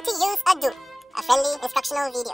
How to use a doob, a friendly instructional video.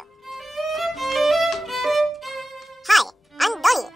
Hi, I'm Donnie.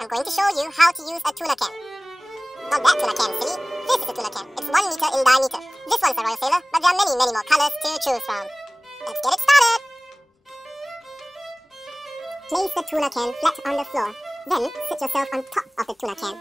I'm going to show you how to use a toonacan. Not that tuna can, silly. This is a toonacan. It's 1 meter in diameter. This one's a Royal Sailor, but there are many, many more colors to choose from. Let's get it started. Place the toonacan flat on the floor. Then sit yourself on top of the toonacan.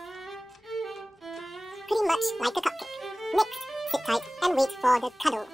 Pretty much like a cupcake. Next, sit tight and wait for the cuddle.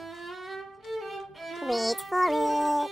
Wait for it.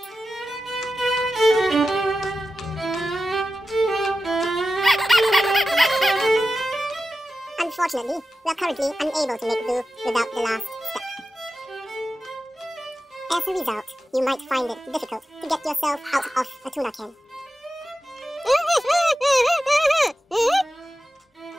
Unfortunately, we are currently unable to make glue without the last step. As a result, you might find it difficult to get yourself out of a toonacan.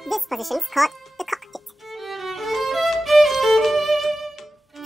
This position is called the cockpit.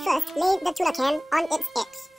First, lay the toonacan on its edge.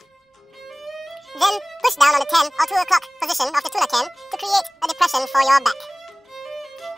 Then, push down on the 10 or 2 o'clock position of the toonacan to create a depression for your back.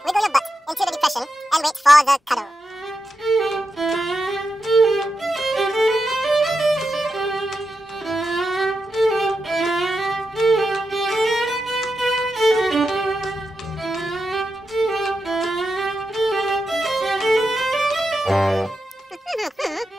Wiggle your butt into the depression and wait for the cuddle.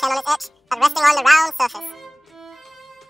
on its edge, but resting on the round surface.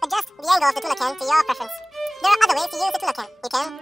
Adjust the angle of the tuna to your preference. There are other ways to use the can. You can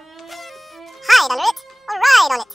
hide under it or ride on it.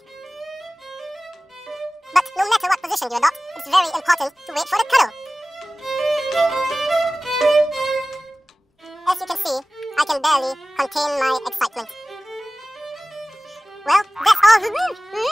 But no matter what position you adopt, it's very important to wait for the cuddle. As you can see, I can barely contain my excitement. Well, that's all. Hmm?